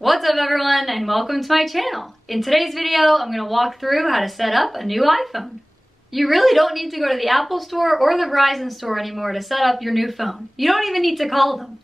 What's up everyone and welcome to my channel. In today's video, I'm going to walk through how to set up a new iPhone. You really don't need to go to the Apple store or the Verizon store anymore to set up your new phone. You don't even need to call them.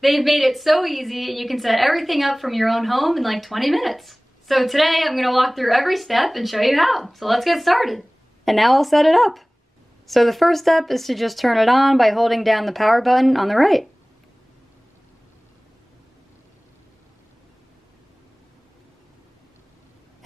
They've made it so easy and you can set everything up from your own home in like 20 minutes. So today I'm going to walk through every step and show you how. So let's get started. And now I'll set it up. So the first step is to just turn it on by holding down the power button on the right.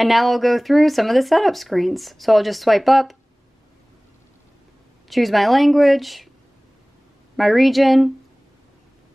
And now I'll go through some of the setup screens. So I'll just swipe up, choose my language, my region.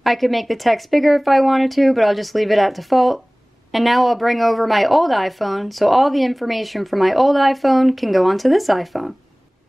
I could make the text bigger if I wanted to, but I'll just leave it at default. And now I'll bring over my old iPhone, so all the information from my old iPhone can go onto this iPhone.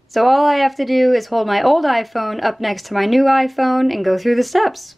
So all I have to do is hold my old iPhone up next to my new iPhone and go through the steps.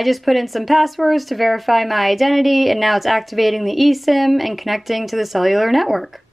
I just put in some passwords to verify my identity and now it's activating the eSIM and connecting to the cellular network.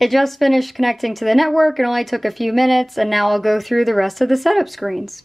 It just finished connecting to the network, it only took a few minutes and now I'll go through the rest of the setup screens.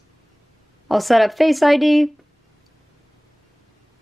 I'll set up Face ID.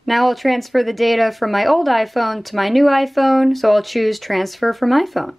Now I'll transfer the data from my old iPhone to my new iPhone, so I'll choose Transfer from iPhone.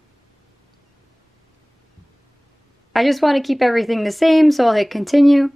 I just want to keep everything the same, so I'll hit Continue.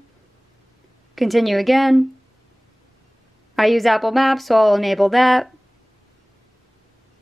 Continue again. I use Apple Maps, so I'll enable that.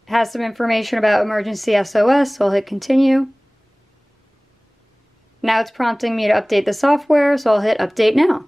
It has some information about emergency SOS, so I'll hit continue. Now it's prompting me to update the software, so I'll hit update now.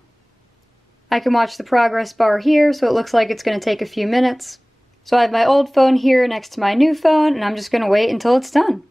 I can watch the progress bar here, so it looks like it's going to take a few minutes. So I have my old phone here next to my new phone, and I'm just going to wait until it's done.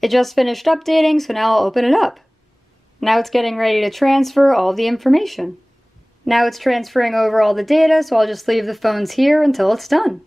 It just finished updating, so now I'll open it up. Now it's getting ready to transfer all the information. Now it's transferring over all the data, so I'll just leave the phones here until it's done.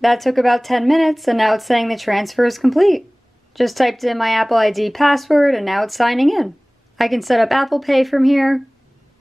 That took about 10 minutes, and now it's saying the transfer is complete. Just typed in my Apple ID password, and now it's signing in. I can set up Apple Pay from here.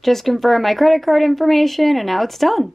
Just confirm my credit card information, and now it's done.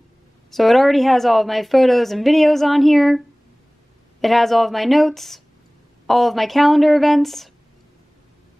So it already has all of my photos and videos on here. It has all of my notes, all of my calendar events.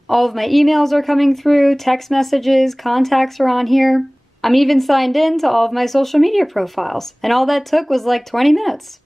All of my emails are coming through, text messages, contacts are on here. I'm even signed in to all of my social media profiles, and all that took was like 20 minutes.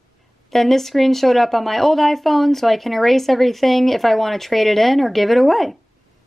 Then this screen showed up on my old iPhone so I can erase everything if I want to trade it in or give it away.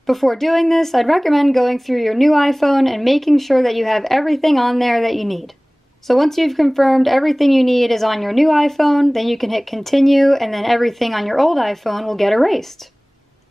Before doing this, I'd recommend going through your new iPhone and making sure that you have everything on there that you need. So once you've confirmed everything you need is on your new iPhone, then you can hit continue and then everything on your old iPhone will get erased.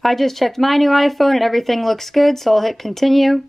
I just checked my new iPhone and everything looks good, so I'll hit continue.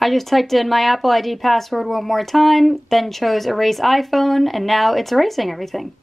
I just typed in my Apple ID password one more time, then chose erase iPhone, and now it's erasing everything.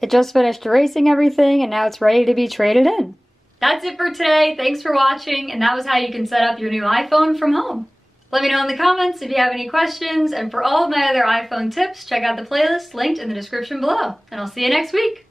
It just finished erasing everything, and now it's ready to be traded in. That's it for today. Thanks for watching, and that was how you can set up your new iPhone from home. Let me know in the comments if you have any questions, and for all of my other iPhone tips, check out the playlist linked in the description below. And I'll see you next week.